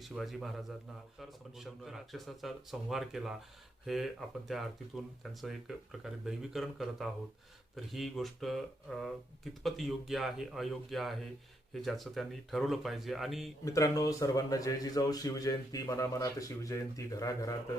छत्रपती शिवाजी महाराजांना आपण शंकर राक्षसाचा संहार केला हे आपण त्या आरतीतून त्यांचं एक प्रकारे दैवीकरण करत आहोत. तर ही गोष्ट कितपत योग्य आहे अयोग्य आहे हे ज्याचं त्यांनी ठरवलं पाहिजे. आणि मित्रांनो सर्वांना जय जिजाऊ शिवजयंती मनामनात शिवजयंती घराघरात.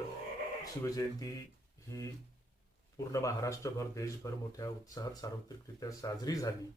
शिवजयंती ही पूर्ण महाराष्ट्रभर देशभर मोठ्या उत्साहात सार्वत्रिकरित्या साजरी झाली.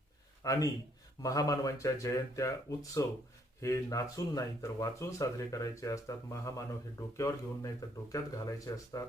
आणि महामानवांच्या जयंत्या उत्सव हे नाचून नाही तर वाचून साजरे करायचे असतात. महामानव हे डोक्यावर घेऊन नाही तर डोक्यात घालायचे असतात.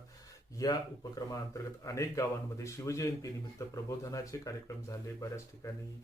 या उपक्रमाअंतर्गत अनेक गावांमध्ये शिवजयंती निमित्त प्रबोधनाचे कार्यक्रम झाले. बऱ्याच ठिकाणी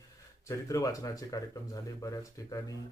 चरित्र वाचनाचे कार्यक्रम झाले. बऱ्याच ठिकाणी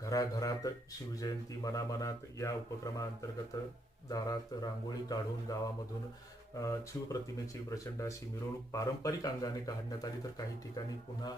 घराघरात शिवजयंती मनामनात या उपक्रमाअंतर्गत दारात रांगोळी काढून गावामधून शिवप्रतिमेची प्रचंड अशी मिरवणूक पारंपरिक अंगाने काढण्यात आली. तर काही ठिकाणी पुन्हा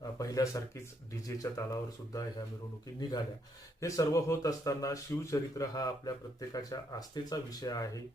पहिल्यासारखीच डीजेच्या तालावर सुद्धा ह्या मिरवणुकी निघाल्या. हे सर्व होत असताना शिवचरित्र हा आपल्या प्रत्येकाच्या आस्थेचा विषय आहे.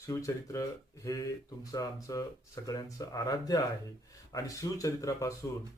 शिवचरित्र हे तुमचं आमचं सगळ्यांचं आराध्य आहे. आणि शिवचरित्रापासून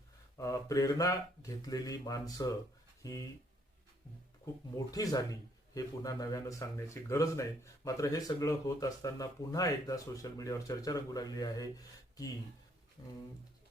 प्रेरणा घेतलेली माणसं ही खूप मोठी झाली हे पुन्हा नव्यानं सांगण्याची गरज नाही. मात्र हे सगळं होत असताना पुन्हा एकदा सोशल मीडियावर चर्चा रंगू लागली आहे की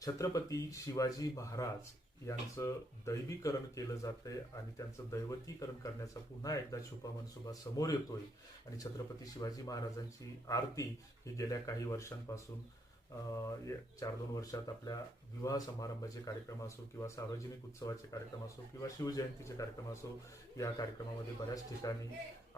छत्रपती शिवाजी महाराज यांचं दैवीकरण केलं जातंय आणि त्यांचं दैवतीकरण करण्याचा पुन्हा एकदा छुपा मनसुबा समोर येतोय. आणि छत्रपती शिवाजी महाराजांची आरती ही गेल्या काही वर्षांपासून चार दोन वर्षात आपल्या विवाह समारंभाचे कार्यक्रम असो किंवा सार्वजनिक उत्सवाचे कार्यक्रम असो किंवा शिवजयंतीचे कार्यक्रम असो या कार्यक्रमामध्ये बऱ्याच ठिकाणी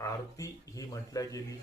आरती ही म्हटल्या गेली.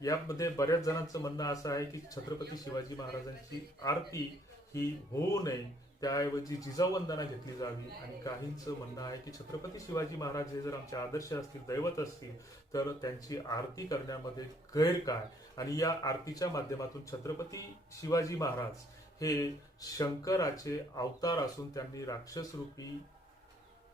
यामध्ये बऱ्याच जणांचं म्हणणं असं आहे की छत्रपती शिवाजी महाराजांची आरती ही होऊ नये त्याऐवजी जिजावंदना घेतली जावी. आणि काहींचं म्हणणं आहे की छत्रपती शिवाजी महाराज हे जर आमचे आदर्श असतील दैवत असतील तर त्यांची आरती करण्यामध्ये गैर काय? आणि या आरतीच्या माध्यमातून छत्रपती शिवाजी महाराज हे शंकराचे अवतार असून त्यांनी राक्षसरूपी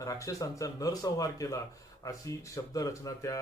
राक्षसांचा नरसंहार केला अशी शब्दरचना त्या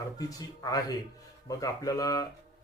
आरतीची आहे. मग आपल्याला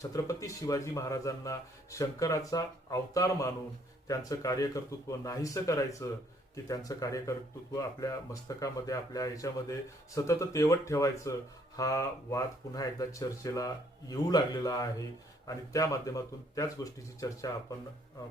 छत्रपती शिवाजी महाराजांना शंकराचा अवतार मानून त्यांचं कार्यकर्तृत्व नाहीसं करायचं की त्यांचं कार्यकर्तृत्व आपल्या मस्तकामध्ये आपल्या याच्यामध्ये सतत तेवत ठेवायचं हा वाद पुन्हा एकदा चर्चेला येऊ लागलेला आहे. आणि त्या माध्यमातून त्याच गोष्टीची चर्चा आपण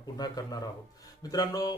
पुन्हा करणार आहोत. मित्रांनो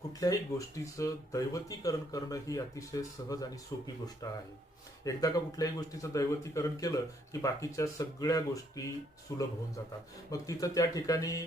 कुठल्याही गोष्टीचं दैवतीकरण करणं ही अतिशय सहज आणि सोपी गोष्ट आहे. एकदा का कुठल्याही गोष्टीचं दैवतीकरण केलं की बाकीच्या सगळ्या गोष्टी सुलभ होऊन जातात. मग तिथं त्या ठिकाणी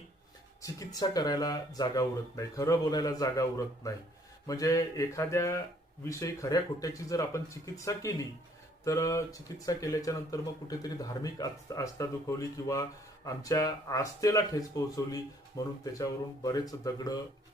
चिकित्सा करायला जागा उरत नाही खरं बोलायला जागा उरत नाही. म्हणजे एखाद्या विषयी खऱ्या खोट्याची जर आपण चिकित्सा केली तर चिकित्सा केल्याच्यानंतर मग कुठेतरी धार्मिक आस्था दुखवली किंवा आमच्या आस्थेला ठेच पोहोचवली म्हणून त्याच्यावरून बरेच दगड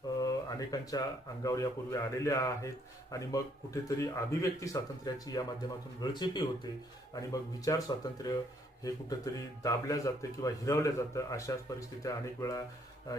अनेकांच्या अंगावर यापूर्वी आलेल्या आहेत. आणि मग कुठेतरी अभिव्यक्ती स्वातंत्र्याची या माध्यमातून गळचेपी होते. आणि मग विचार स्वातंत्र्य हे कुठेतरी दाबल्या जाते किंवा हिरवल्या जातं अशाच परिस्थित्या अनेक वेळा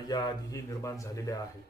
याआधीही निर्माण झालेल्या आहेत.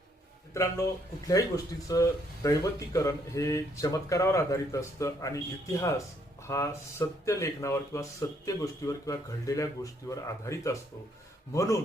मित्रांनो कुठल्याही गोष्टीचं दैवतीकरण हे चमत्कारावर आधारित असतं आणि इतिहास हा सत्य लेखनावर किंवा सत्य गोष्टीवर किंवा घडलेल्या गोष्टीवर आधारित असतो. म्हणून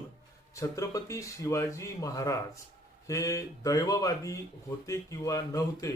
छत्रपती शिवाजी महाराज हे दैववादी होते किंवा नव्हते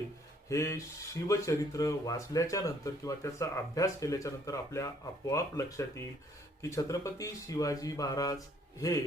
हे शिवचरित्र वाचल्याच्या नंतर किंवा त्याचा अभ्यास केल्याच्यानंतर आपल्या आपोआप लक्षात येईल की छत्रपती शिवाजी महाराज हे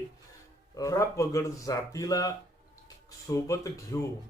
पगड जातीला सोबत घेऊन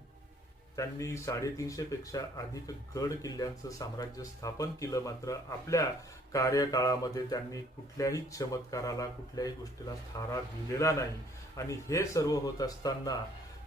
त्यांनी साडेतीनशे पेक्षा अधिक गड किल्ल्यांचं साम्राज्य स्थापन केलं. मात्र आपल्या कार्यकाळामध्ये त्यांनी कुठल्याही चमत्काराला कुठल्याही गोष्टीला थारा दिलेला नाही. आणि हे सर्व होत असताना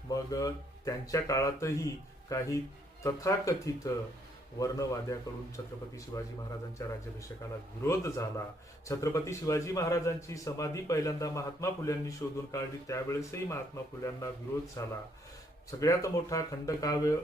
मग त्यांच्या काळातही काही तथाकथित वर्णवाद्याकडून छत्रपती शिवाजी महाराजांच्या राज्याभिषेकाला विरोध झाला. छत्रपती शिवाजी महाराजांची समाधी पहिल्यांदा महात्मा फुल्यांनी शोधून काढली त्यावेळेसही महात्मा फुल्यांना विरोध झाला. सगळ्यात मोठा खंडकाव्य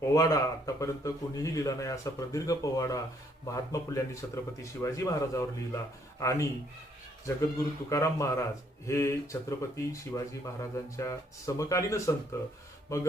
पोवाडा आतापर्यंत कोणीही लिहिला नाही असा प्रदीर्घ पोवाडा महात्मा फुल्यांनी छत्रपती शिवाजी महाराजावर लिहिला. आणि जगद्गुरु तुकाराम महाराज हे छत्रपती शिवाजी महाराजांच्या समकालीन संत. मग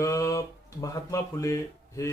महात्मा फुले हे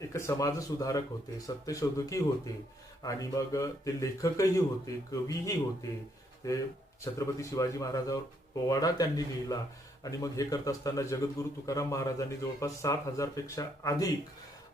एक समाजसुधारक होते सत्यशोधकी होते आणि मग ते लेखकही होते कवीही होते. ते छत्रपती शिवाजी महाराजावर पोवाडा त्यांनी लिहिला आणि मग हे करत असताना जगद्गुरु तुकाराम महाराजांनी जवळपास सात हजारपेक्षा अधिक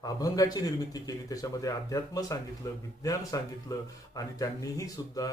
अभंगाची निर्मिती केली त्याच्यामध्ये अध्यात्म सांगितलं विज्ञान सांगितलं आणि त्यांनीही सुद्धा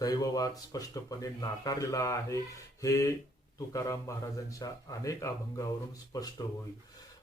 दैववाद स्पष्टपणे नाकारलेला आहे. हे तुकाराम महाराजांच्या अनेक अभंगावरून स्पष्ट होईल.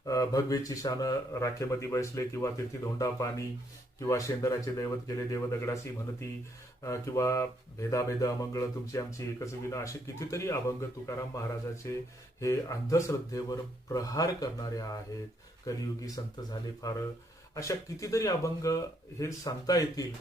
भगवेची शान राखेमध्ये बसले किंवा तिथी धोंडा पाणी किंवा शेंदराचे दैवत गेले देव दगडासी म्हणती किंवा भेदाभेद अमंगळ तुमची आमची एकच विना असे कितीतरी अभंग तुकाराम महाराजाचे हे अंधश्रद्धेवर प्रहार करणारे आहेत. कलियुगी संत झाले फार. अशा कितीतरी अभंग हे सांगता येतील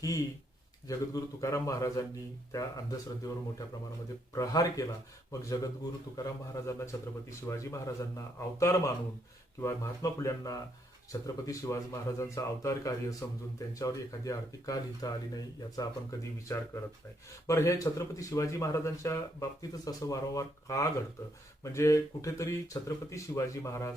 की जगद्गुरु तुकाराम महाराजांनी त्या अंधश्रद्धेवर मोठ्या प्रमाणामध्ये प्रहार केला. मग जगद्गुरु तुकाराम महाराजांना छत्रपती शिवाजी महाराजांना अवतार मानून किंवा महात्मा फुल्यांना छत्रपती शिवाजी महाराजांचं अवतार कार्य समजून त्यांच्यावर एखादी आरती का लिहिता आली नाही याचा आपण कधी विचार करत नाही. बरं हे छत्रपती शिवाजी महाराजांच्या बाबतीतच असं वारंवार का घडतं? म्हणजे कुठेतरी छत्रपती शिवाजी महाराज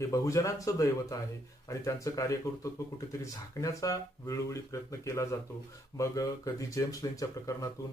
हे बहुजनांचं दैवत आहे आणि त्यांचं कार्यकर्तृत्व कुठेतरी झाकण्याचा वेळोवेळी प्रयत्न केला जातो. मग कधी जेम्स लेनच्या प्रकरणातून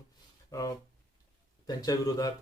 त्यांच्या विरोधात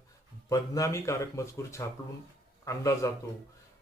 बदनामीकारक मजकूर छापलून आणला जातो.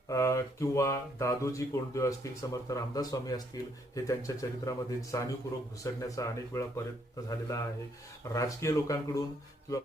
किंवा दादोजी कोंडदेव असतील समर्थ रामदास स्वामी असतील हे त्यांच्या चरित्रामध्ये जाणीवपूर्वक घुसडण्याचा अनेक वेळा प्रयत्न झालेला आहे. राजकीय लोकांकडून किंवा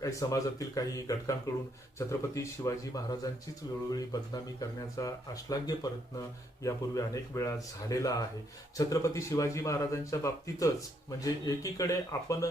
काही समाजातील काही घटकांकडून छत्रपती शिवाजी महाराजांचीच वेळोवेळी बदनामी करण्याचा अश्लाघ्य प्रयत्न यापूर्वी अनेक वेळा झालेला आहे. छत्रपती शिवाजी महाराजांच्या बाबतीतच म्हणजे एकीकडे आपण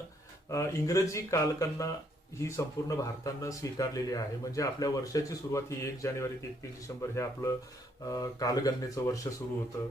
इंग्रजी कालकांना ही संपूर्ण भारतानं स्वीकारलेली आहे. म्हणजे आपल्या वर्षाची सुरुवात ही एक जानेवारी ते एकतीस डिसेंबर हे आपलं कालगणनेचं वर्ष सुरू होतं.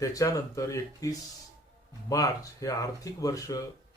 त्याच्यानंतर एकतीस मार्च हे आर्थिक वर्ष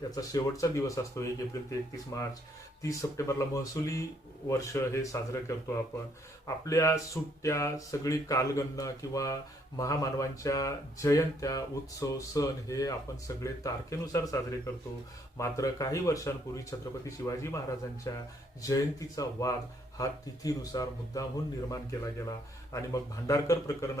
याचा शेवटचा दिवस असतो एक एप्रिल ते एकतीस मार्च. तीस सप्टेंबरला महसुली वर्ष हे साजरं करतो आपण. आपल्या सुट्ट्या सगळी कालगणना किंवा महामानवांच्या जयंत्या उत्सव सण हे आपण सगळे तारखेनुसार साजरे करतो. मात्र काही वर्षांपूर्वी छत्रपती शिवाजी महाराजांच्या जयंतीचा वाद हा तिथीनुसार मुद्दामहून निर्माण केला गेला. आणि मग भांडारकर प्रकरण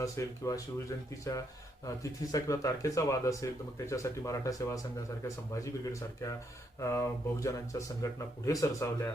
असेल किंवा शिवजयंतीच्या तिथीचा किंवा तारखेचा वाद असेल तर मग त्याच्यासाठी मराठा सेवा संघासारख्या संभाजी ब्रिगेड सारख्या बहुजनांच्या संघटना पुढे सरसावल्या.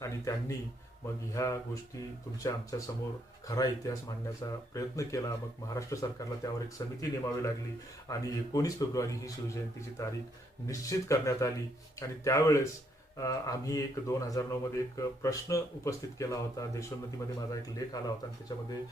आणि त्यांनी मग ह्या गोष्टी तुमच्या आमच्यासमोर खरा इतिहास मांडण्याचा प्रयत्न केला. मग महाराष्ट्र सरकारला त्यावर एक समिती नेमावी लागली. आणि एकोणीस फेब्रुवारी ही शिवजयंतीची तारीख निश्चित करण्यात आली. आणि त्यावेळेस आम्ही एक दोन हजार नऊ मध्ये एक प्रश्न उपस्थित केला होता. देशोन्नतीमध्ये माझा एक लेख आला होता आणि त्याच्यामध्ये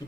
की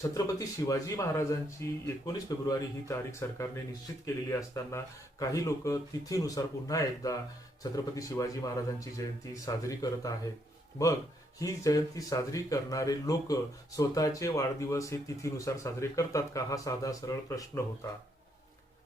छत्रपती शिवाजी महाराजांची एकोणीस फेब्रुवारी ही तारीख सरकारने निश्चित केलेली असताना काही लोक तिथीनुसार पुन्हा एकदा छत्रपती शिवाजी महाराजांची जयंती साजरी करत आहेत. मग ही जयंती साजरी करणारे लोक स्वतःचे वाढदिवस हे तिथीनुसार साजरे करतात का? हा साधा सरळ प्रश्न होता.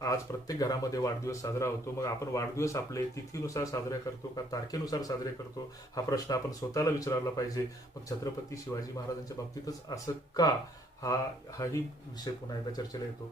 आज प्रत्येक घरामध्ये वाढदिवस साजरा होतो. मग आपण वाढदिवस आपले तिथीनुसार साजरे करतो का तारखेनुसार साजरे करतो? हा प्रश्न आपण स्वतःला विचारला पाहिजे. मग छत्रपती शिवाजी महाराजांच्या बाबतीतच असं का? हा हाही विषय पुन्हा एकदा चर्चेला येतो.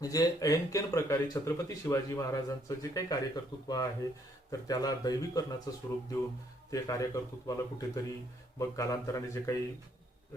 म्हणजे ऐनकेन प्रकारे छत्रपती शिवाजी महाराजांचं जे काही कार्यकर्तृत्व आहे तर त्याला दैवीकरणाचं स्वरूप देऊन ते कार्यकर्तृत्वाला कुठेतरी मग कालांतराने जे काही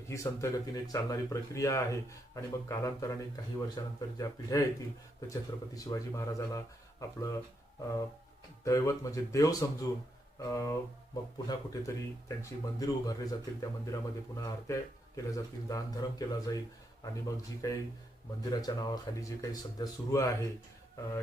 ही संतगतीने चालणारी प्रक्रिया आहे. आणि मग कालांतराने काही वर्षानंतर ज्या पिढ्या येतील तर छत्रपती शिवाजी महाराजाला आपलं दैवत म्हणजे देव समजून मग पुन्हा कुठेतरी त्यांची मंदिरं उभारली जातील. त्या मंदिरामध्ये पुन्हा आरत्या केल्या जातील दान धर्म केला जाईल. आणि मग जी काही मंदिराच्या नावाखाली जी काही सध्या सुरू आहे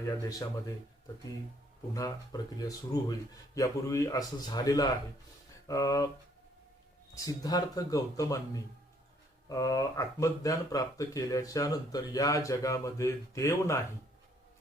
या देशामध्ये तर ती पुन्हा प्रक्रिया सुरू होईल. यापूर्वी असं झालेलं आहे. सिद्धार्थ गौतमांनी आत्मज्ञान प्राप्त केल्याच्यानंतर या जगामध्ये देव नाही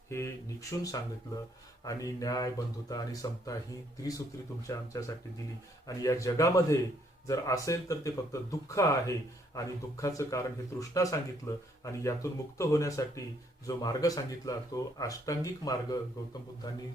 हे निक्षून सांगितलं आणि न्याय बंधुता आणि समता ही त्रिसूत्री तुमच्या आमच्यासाठी दिली. आणि या जगामध्ये जर असेल तर ते फक्त दुःख आहे आणि दुःखाचं कारण हे तृष्णा सांगितलं आणि यातून मुक्त होण्यासाठी जो मार्ग सांगितला तो अष्टांगिक मार्ग गौतम बुद्धांनी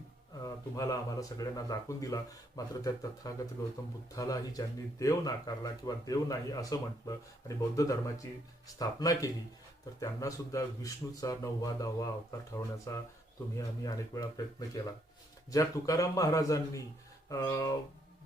तुम्हाला आम्हाला सगळ्यांना दाखवून दिला. मात्र त्या तथागत गौतम बुद्धालाही ज्यांनी देव नाकारला किंवा देव नाही असं म्हटलं आणि बौद्ध धर्माची स्थापना केली तर त्यांना सुद्धा विष्णूचा नववा दहावा अवतार ठरवण्याचा तुम्ही आम्ही अनेक वेळा प्रयत्न केला. ज्या तुकाराम महाराजांनी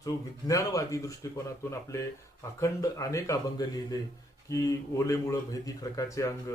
जो विज्ञानवादी दृष्टिकोनातून आपले अखंड अनेक अभंग लिहिले की ओले मुळं भेदी खडकाचे अंग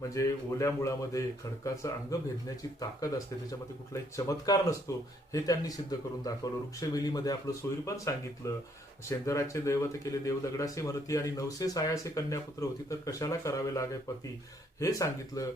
म्हणजे ओल्या मुळामध्ये खडकाचं अंग भेदण्याची ताकद असते त्याच्यामध्ये कुठलाही चमत्कार नसतो हे त्यांनी सिद्ध करून दाखवलं. वृक्षवेलीमध्ये आपलं सोयी पण सांगितलं. शेंदराचे दैवत केले देव दगडासे भरती आणि नवसे सायासे कन्यापुत्र होती तर कशाला करावे लागे पती? हे सांगितलं.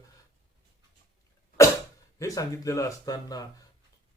हे सांगितलेलं असताना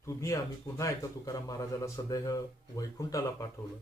तुम्ही आम्ही पुन्हा एकदा तुकाराम महाराजाला सदैह वैकुंठाला पाठवलं.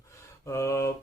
अं,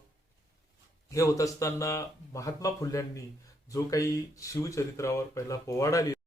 हे होत असताना महात्मा फुल्यांनी जो काही शिवचरित्रावर पहिला पोवाडा लिहिला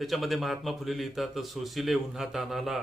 त्याच्यामध्ये महात्मा फुले लिहितात सोसिले उन्हा तानाला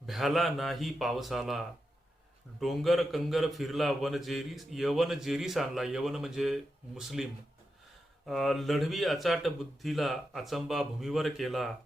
भ्याला नाही पावसाला डोंगर कंगर फिरला वन जेरी यवन जेरीस आणला यवन म्हणजे मुस्लिम. लढवी अचाट बुद्धीला अचंबा भूमीवर केला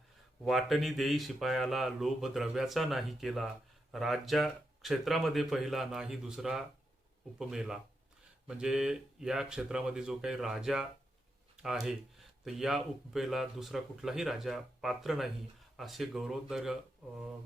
वाटणी देई शिपायाला लोभ द्रव्याचा नाही केला राज्या क्षेत्रामध्ये पहिला नाही दुसरा उपमेला. म्हणजे या क्षेत्रामध्ये जो काही राजा आहे. तर या उपबेला दुसरा कुठलाही राजा पात्र नाही असे गौरवोद्गार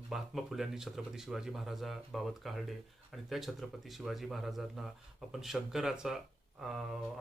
महात्मा फुल्यांनी छत्रपती शिवाजी महाराजाबाबत काढले. आणि त्या छत्रपती शिवाजी महाराजांना आपण शंकराचा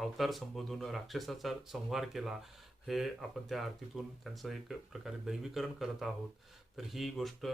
अवतार संबोधून राक्षसाचा संहार केला हे आपण त्या आरतीतून त्यांचं एक प्रकारे दैवीकरण करत आहोत. तर ही गोष्ट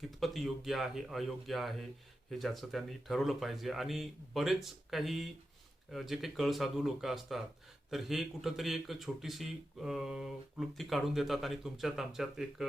कितपत योग्य आहे अयोग्य आहे हे ज्याचं त्यांनी ठरवलं पाहिजे. आणि बरेच काही जे काही कळसाधू लोक असतात तर हे कुठंतरी एक छोटीशी क्लुप्ती काढून देतात आणि तुमच्यात आमच्यात एक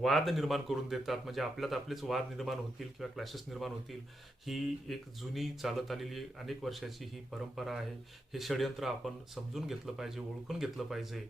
वाद निर्माण करून देतात. म्हणजे आपल्यात आपलेच वाद निर्माण होतील किंवा क्लॅशेस निर्माण होतील. ही एक जुनी चालत आलेली अनेक वर्षाची ही परंपरा आहे. हे षडयंत्र आपण समजून घेतलं पाहिजे ओळखून घेतलं पाहिजे.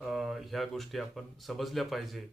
ह्या गोष्टी आपण समजल्या पाहिजे.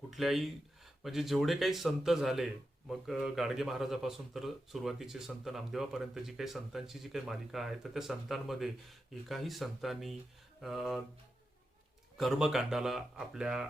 कुठल्याही म्हणजे जेवढे काही संत झाले मग गाडगे महाराजापासून तर सुरुवातीचे संत नामदेवापर्यंत जी काही संतांची जी काही मालिका आहे तर त्या संतांमध्ये एकाही संतांनी कर्मकांडाला आपल्या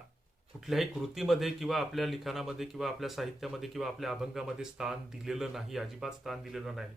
कुठल्याही कृतीमध्ये किंवा आपल्या लिखाणामध्ये किंवा आपल्या साहित्यामध्ये किंवा आपल्या अभंगामध्ये स्थान दिलेलं नाही अजिबात स्थान दिलेलं नाही.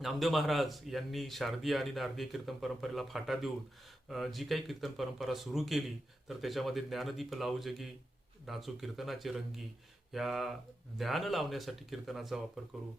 नामदेव महाराज यांनी शारदीय आणि नारदीय कीर्तन परंपरेला फाटा देऊन जी काही कीर्तन परंपरा सुरू केली तर त्याच्यामध्ये ज्ञानदीप लावू जगी नाचू कीर्तनाचे रंगी या ज्ञान लावण्यासाठी कीर्तनाचा वापर करू.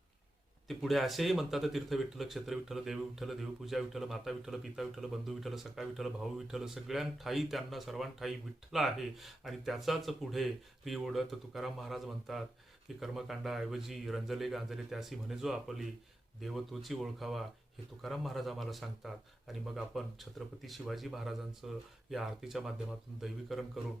ते पुढे असेही म्हणतात तीर्थ विठ्ठल क्षेत्र विठ्ठल देवी विठ्ठल देवपूजा विठ्ठल माता विठ्ठल पिता विठ्ठल बंधू विठ्ठल सखा विठ्ठल भाऊ विठ्ठल सगळ्यांठाई त्यांना सर्वांठाई विठ्ठल आहे. आणि त्याचाच पुढे री ओढत तुकाराम महाराज म्हणतात की कर्मकांडाऐवजी रंजले गांजले त्यासी म्हणे जो आपली देवतोची ओळखावा. हे तुकाराम महाराज आम्हाला सांगतात. आणि मग आपण छत्रपती शिवाजी महाराजांचं या आरतीच्या माध्यमातून दैवीकरण करून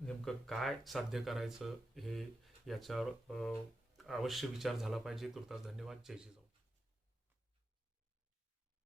नेमकं काय साध्य करायचं हे याच्यावर अवश्य विचार झाला पाहिजे. तुर्तास धन्यवाद. जय जिजाऊ.